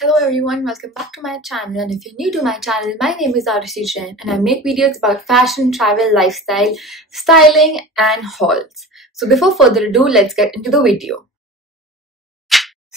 Hello everyone, welcome back to my channel and if you're new to my channel, my name is Aarushi Jain and I make videos about fashion, travel, lifestyle, styling and hauls. So before further ado, let's get into the video.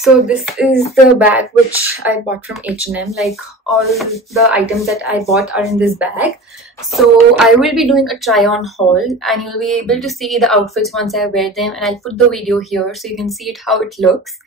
So this is the bag which I bought from H&M. Like all the items that I bought are in this bag. So I will be doing a try on haul and you'll be able to see the outfits once I wear them and I'll put the video here so you can see it how it looks.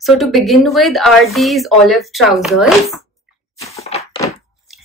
So to begin with are these olive trousers.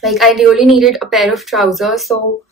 Like I really needed a pair of trousers. So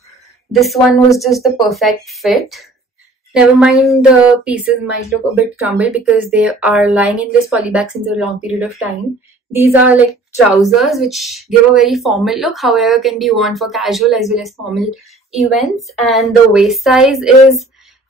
this one was just the perfect fit. Never mind the pieces might look a bit crumbled because they are lying in this polybag since a long period of time. These are like trousers which give a very formal look however can be worn for casual as well as formal events. And the waist size is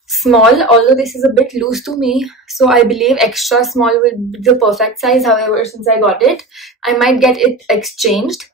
small although this is a bit loose to me so i believe extra small will be the perfect size. However since i got it i might get it exchanged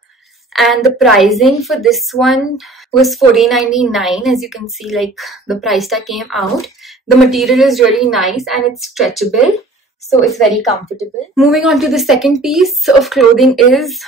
and the pricing for this one was 14.99 as you can see like the price tag came out the material is really nice and it's stretchable so it's very comfortable moving on to the second piece of clothing is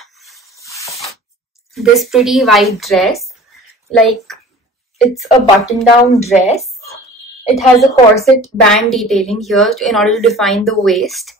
this pretty white dress like it's a button down dress it has a corset band detailing here in order to define the waist.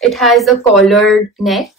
It has a collared neck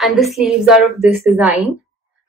and the sleeves are of this design.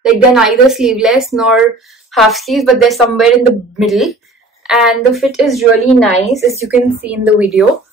Like they're neither sleeveless nor half sleeves, but they're somewhere in the middle. And the fit is really nice as you can see in the video.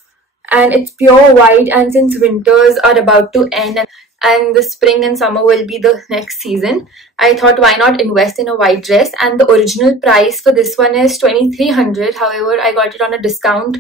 And it's pure white and since winters are about to end and the spring and summer will be the next season. I thought why not invest in a white dress and the original price for this one is 2300 however I got it on a discount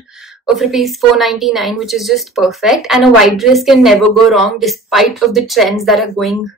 of rupees 499 which is just perfect and a white dress can never go wrong despite of the trends that are going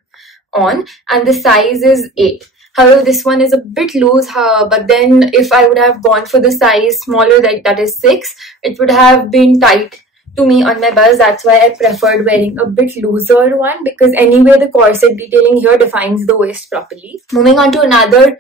on and the size is 8 however this one is a bit loose uh, but then if I would have gone for the size smaller like that is 6 it would have been tight to me on my bust. That's why I preferred wearing a bit looser one because anyway the corset detailing here defines the waist properly. Moving on to another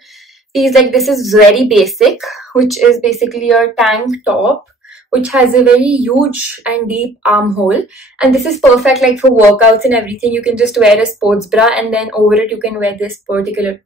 piece like this is very basic which is basically your tank top which has a very huge and deep armhole. And this is perfect like for workouts and everything. You can just wear a sports bra and then over it you can wear this particular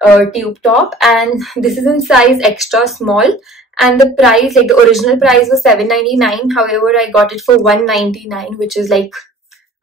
uh, tube top. And this is in size extra small. And the price like the original price was 7.99 however i got it for 1.99 which is like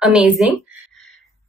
amazing.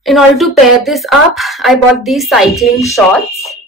In order to pair this up i bought these cycling shorts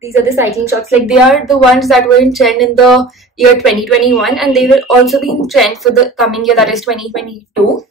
these are the cycling shorts like they are the ones that were in trend in the year 2021 and they will also be in trend for the coming year that is 2022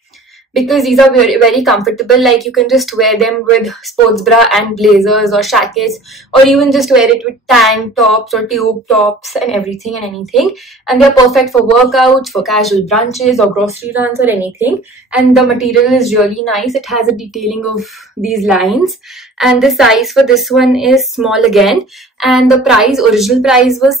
because these are very very comfortable like you can just wear them with sports bra and blazers or shackets or even just wear it with tank tops or tube tops and everything and anything. And they're perfect for workouts for casual brunches or grocery runs or anything. And the material is really nice. It has a detailing of these lines. And the size for this one is small again. And the price original price was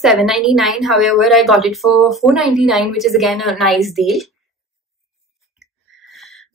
7.99 however i got it for 4.99 which is again a nice deal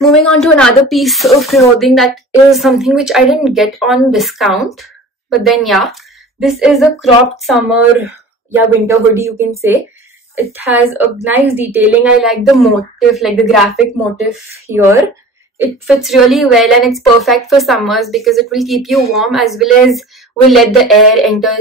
Moving on to another piece of clothing that is something which I didn't get on discount. But then yeah, this is a cropped summer, yeah, winter hoodie you can say. It has a nice detailing. I like the motif, like the graphic motif here. It fits really well and it's perfect for summers because it will keep you warm as well as will let the air enter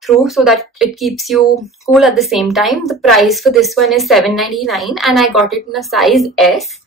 through so that it keeps you cool at the same time. The price for this one is 7.99 and I got it in a size S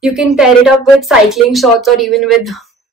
you can pair it up with cycling shorts or even with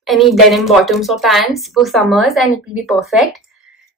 any denim bottoms or pants for summers and it will be perfect.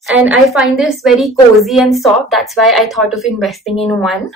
And I find this very cozy and soft. That's why I thought of investing in one.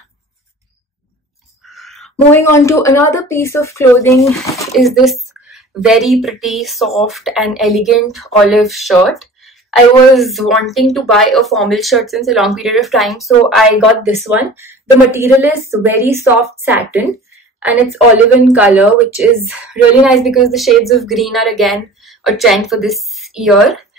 Moving on to another piece of clothing is this very pretty, soft and elegant olive shirt. I was wanting to buy a formal shirt since a long period of time. So I got this one. The material is very soft satin and it's olive in color which is really nice because the shades of green are again a trend for this year.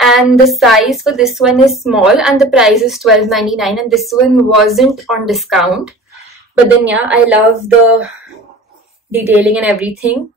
And the size for this one is small and the price is 12.99 and this one wasn't on discount. But then yeah i love the detailing and everything.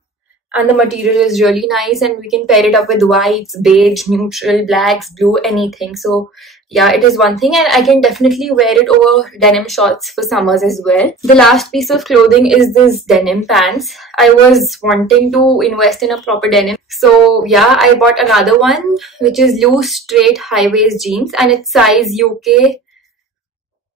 And the material is really nice and we can pair it up with whites beige neutral blacks blue anything. So yeah, it is one thing, and I can definitely wear it over denim shorts for summers as well. The last piece of clothing is this denim pants. I was wanting to invest in a proper denim, so yeah, I bought another one which is loose, straight, high waist jeans, and it's size UK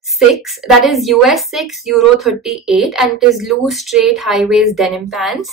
6 that is US 6 Euro 38 and it is loose straight high waist denim pants.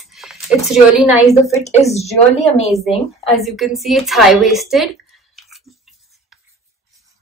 It's really nice. The fit is really amazing. As you can see it's high waisted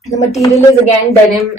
the material is again denim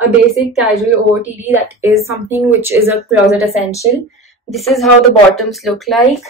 a basic casual OOTD that is something which is a closet essential. This is how the bottoms look like.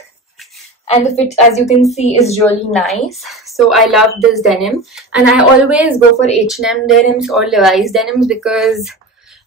And the fit as you can see is really nice. So I love this denim. And I always go for H&M denims or Levi's denims because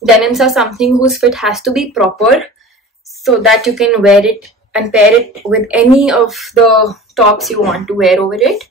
denims are something whose fit has to be proper so that you can wear it and pair it with any of the tops you want to wear over it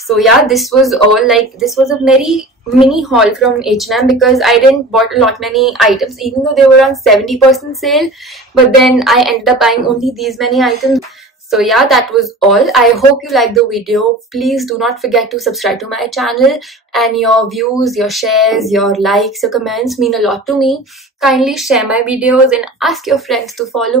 so yeah this was all like this was a very mini haul from H&M because I didn't bought a lot many items even though they were on 70% sale but then I ended up buying only these many items so yeah that was all. I hope you liked the video. Please do not forget to subscribe to my channel and your views your shares your likes your comments mean a lot to me. Kindly share my videos and ask your friends to follow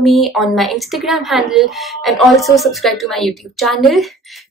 me on my instagram handle and also subscribe to my youtube channel.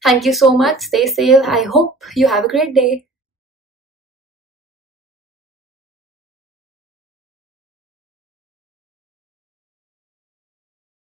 Thank you so much. Stay safe. I hope you have a great day